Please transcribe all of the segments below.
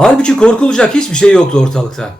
Halbuki korkulacak hiçbir şey yoktu ortalıkta.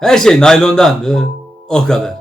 Her şey naylondandı, o kadar.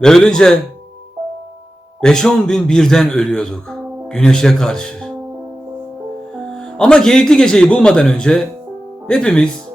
Ve ölünce 5-10 bin birden ölüyorduk güneşe karşı. Ama geyikli geceyi bulmadan önce hepimiz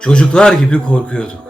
çocuklar gibi korkuyorduk.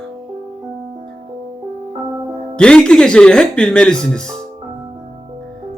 Geyikli geceyi hep bilmelisiniz.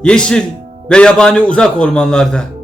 Yeşil ve yabani uzak ormanlarda,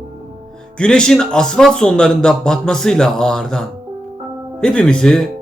güneşin asfalt sonlarında batmasıyla ağırdan, hepimizi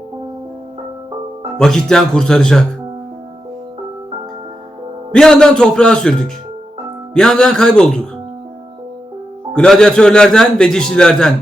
vakitten kurtaracak. Bir yandan toprağa sürdük, bir yandan kaybolduk. Gladyatörlerden ve dişlilerden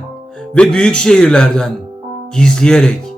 ve büyük şehirlerden gizleyerek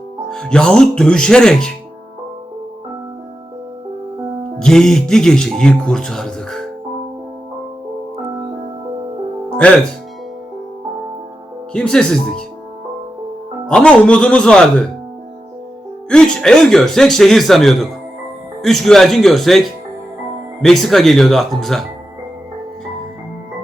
yahut dövüşerek geyikli geceyi kurtardık. Evet. Kimsesizdik. Ama umudumuz vardı. Üç ev görsek şehir sanıyorduk. Üç güvercin görsek Meksika geliyordu aklımıza.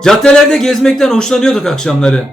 Caddelerde gezmekten hoşlanıyorduk akşamları.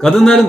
Kadınların,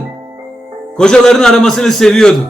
kocaların aramasını seviyorduk.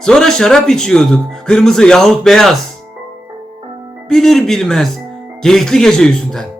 Sonra şarap içiyorduk, kırmızı yahut beyaz. Bilir bilmez, geyikli gece yüzünden.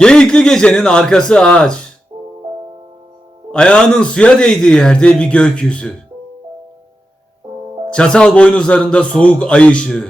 Geyikli gecenin arkası ağaç. Ayağının suya değdiği yerde bir gökyüzü. Çatal boynuzlarında soğuk ay ışığı.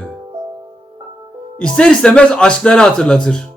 İster istemez aşkları hatırlatır.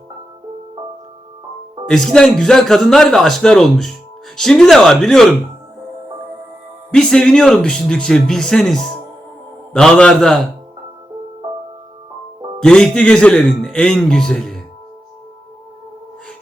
Eskiden güzel kadınlar ve aşklar olmuş. Şimdi de var biliyorum. Bir seviniyorum düşündükçe bilseniz. Dağlarda. Geyikli gecelerin en güzeli.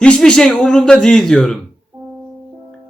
Hiçbir şey umurumda değil diyorum.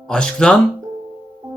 Aşktan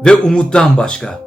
ve umuttan başka.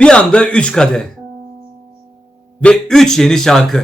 Bir anda üç kadeh. Ve üç yeni şarkı.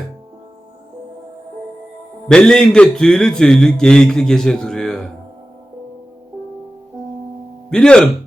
Belleğimde tüylü tüylü geyikli gece duruyor. Biliyorum.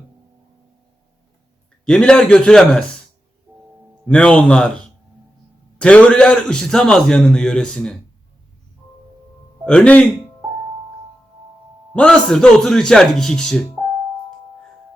Gemiler götüremez. Neonlar, teoriler ışıtamaz yanını yöresini. Örneğin Manastır'da oturur içerdik iki kişi.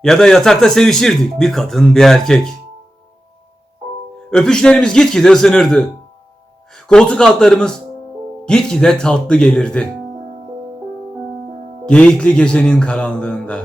Ya da yatakta sevişirdik bir kadın bir erkek. Öpüşlerimiz gitgide ısınırdı. Koltuk altlarımız gitgide tatlı gelirdi. Geyikli gecenin karanlığında.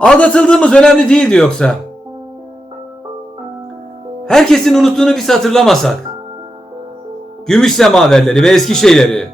Aldatıldığımız önemli değildi yoksa. Herkesin unuttuğunu biz hatırlamasak. Gümüş semaverleri ve eski şeyleri.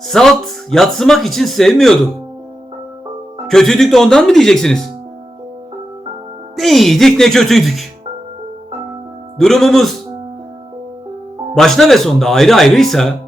Salt yatsımak için sevmiyorduk. Kötüydük de ondan mı diyeceksiniz? Ne iyiydik ne kötüydük. Durumumuz başta ve sonda ayrı ayrıysa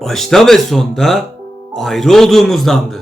başta ve sonda ayrı olduğumuzdandı.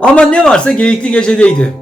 Ama ne varsa geyikli gecedeydi.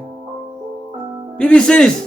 Bir bilseniz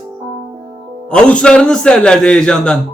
avuçlarınız serlerdi heyecandan.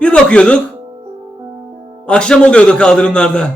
Bir bakıyorduk akşam oluyordu kaldırımlarda.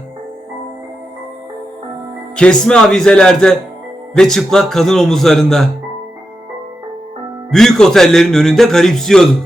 Kesme avizelerde ve çıplak kadın omuzlarında. Büyük otellerin önünde garipsiyorduk.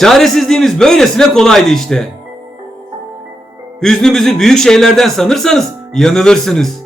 Çaresizliğimiz böylesine kolaydı işte. Hüznümüzü büyük şeylerden sanırsanız yanılırsınız.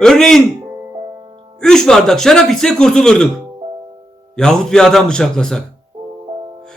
Örneğin üç bardak şarap içsek kurtulurduk. Yahut bir adam bıçaklasak.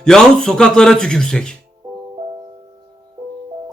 Yahut sokaklara tükürsek.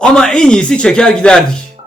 Ama en iyisi çeker giderdik.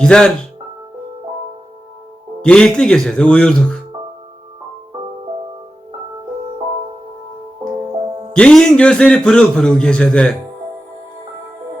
Gider. Geyikli gecede uyurduk. Geyiğin gözleri pırıl pırıl gecede.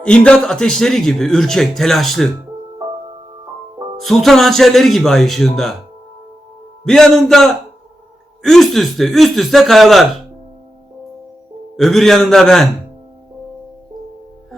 İmdat ateşleri gibi ürkek, telaşlı. Sultan hançerleri gibi ay ışığında. Bir yanında üst üste üst üste kayalar. Öbür yanında ben.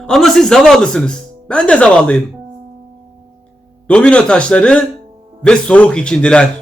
Ama siz zavallısınız. Ben de zavallıyım. Domino taşları ve soğuk içindiler.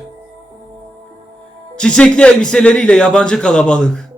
Çiçekli elbiseleriyle yabancı kalabalık.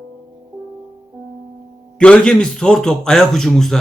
Gölgemiz tor top ayak ucumuzda.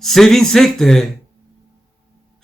Sevinsek de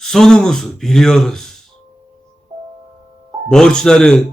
sonumuzu biliyoruz. borçları,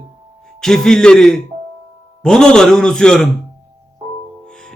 kefilleri, bonoları unutuyorum.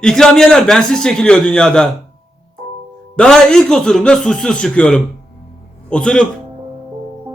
İkramiyeler bensiz çekiliyor dünyada. Daha ilk oturumda suçsuz çıkıyorum. Oturup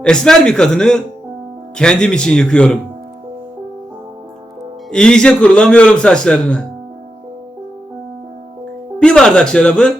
esmer bir kadını kendim için yıkıyorum. İyice kurulamıyorum saçlarını. Bir bardak şarabı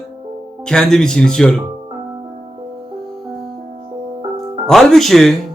kendim için içiyorum. Halbuki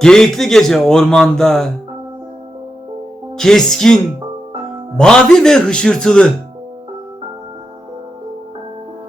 Geyikli gece ormanda keskin, mavi ve hışırtılı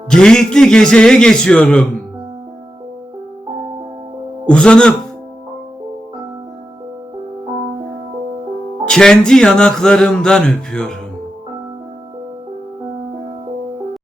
Geyikli geceye geçiyorum. Uzanıp kendi yanaklarımdan öpüyorum.